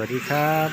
วัสดีครับ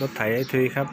รถไถไอทุยครับ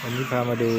วันนี้พามาดู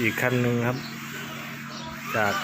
อีกคันหนึ่งครับ จาก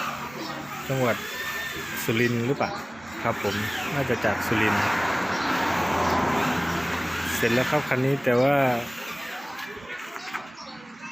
จังหวัดสุรินทร์หรือเปล่าครับผมน่าจะจากสุรินทร์เสร็จแล้วครับคันนี้แต่ว่า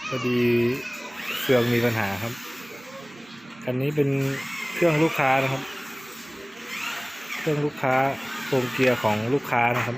พอดีเฟืองมีปัญหาครับ คันนี้เป็นเครื่องลูกค้านะครับ เครื่องลูกค้าโครงเกียร์ของลูกค้านะครับ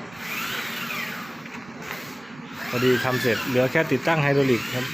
พอดีทำเสร็จเหลือแค่ติดตั้งไฮดรอลิกครับ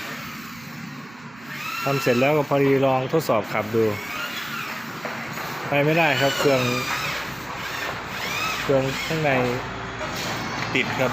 ทำเสร็จแล้วก็พอดีลองทดสอบขับดู ไปไม่ได้ครับเครื่อง เครื่องข้างในติดครับ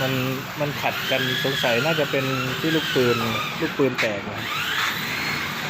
มันมันขัดกันสงสัยน่าจะเป็นที่ลูกปืนลูกปืนแตกนะ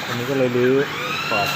อันนี้ก็เลยรื้อถอด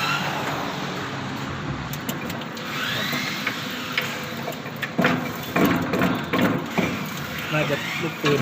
น่าจะ ลูกปืน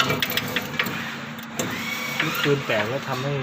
ลูกปืนแตกแล้วทำให้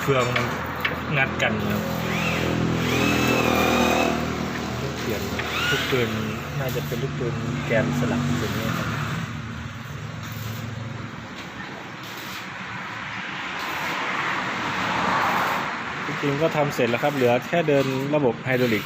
เฟืองมันงัดกันครับต้องเปลี่ยนลูกปืนน่าจะเป็นลูกปืนแกนสลักตัวนี้ครับจริงๆก็ทำเสร็จแล้วครับ เหลือแค่เดินระบบไฮดรอลิก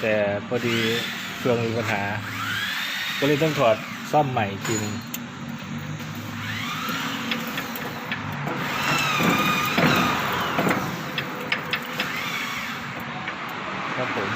แต่พอดี เครื่องมีปัญหา ก็เลยต้องถอดซ่อมใหม่อีกทีนึงครับผม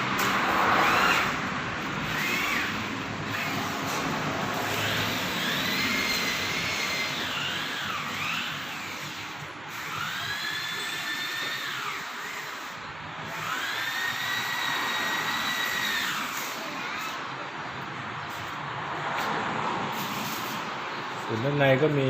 ส่วนด้านในก็มี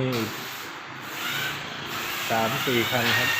สามสี่คันครับ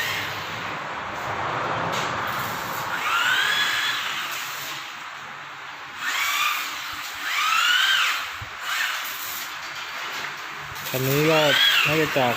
คันนี้ก็น่าจะจาก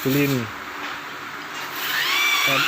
สุรินทร์ครับ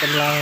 กำลัง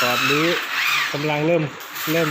ตอดหรือกำลังเริ่ม เริ่ม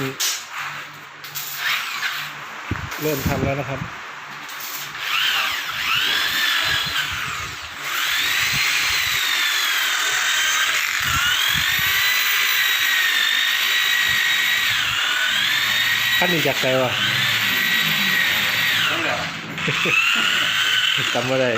เริ่มทำแล้วนะครับขั้นนี้จากใครวะนั่นแหละจำว่าได้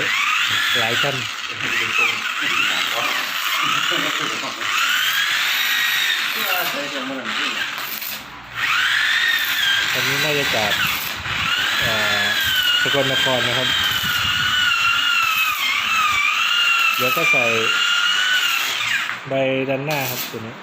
หลายขั้นเป็นตรงที่หลังวะไม่ถูกต้องเพื่อใช้จะมัน อันนี้น่าจะจากสกลนครนะครับ เดี๋ยวก็ใส่ใบด้านหน้าครับตัวนี้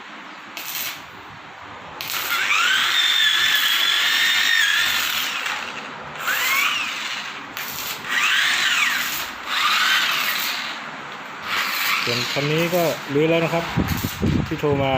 ส่วนคันนี้ก็รื้อแล้วนะครับ ที่โทรมา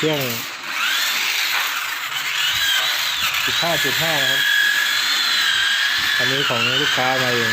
เครื่อง 15.5 นะครับ อันนี้ของลูกค้ามาเอง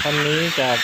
คันนี้จาก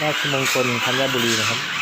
ราชมงคลธัญบุรีนะครับ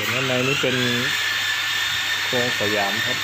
ส่วนด้านในนี้เป็นโครงสยามครับ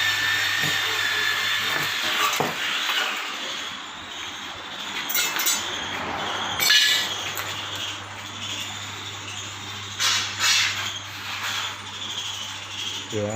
เหลือ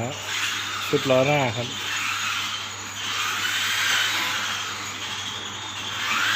ชุดล้อหน้าครับ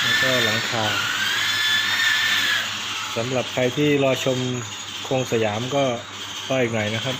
แล้วก็หลังคาสำหรับใครที่รอชมโครงสยามก็ ป้ายอีกหน่อยนะครับ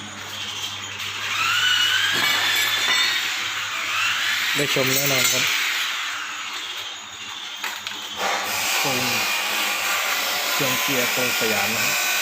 ได้ชมแน่นอนครับตรงเชียงเกียร์โรงสยามนะครับ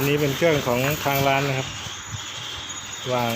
อันนี้เป็นเครื่องของทางร้านนะครับ วาง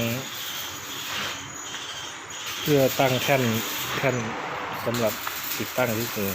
เพื่อตั้งแท่นแท่นสำหรับติดตั้งที่มือ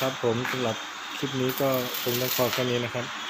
ครับผมสำหรับคลิปนี้ก็คงต้องพอแค่นี้นะครับ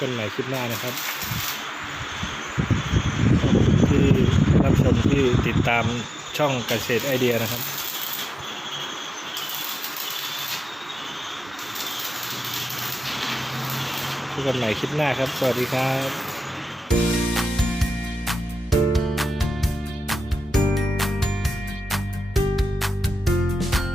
กันใหม่คลิปหน้านะครับขอบคุณที่รับชมที่ติดตามช่องเกษตรไอเดียนะครับพบกันใหม่คลิปหน้าครับ สวัสดีครับ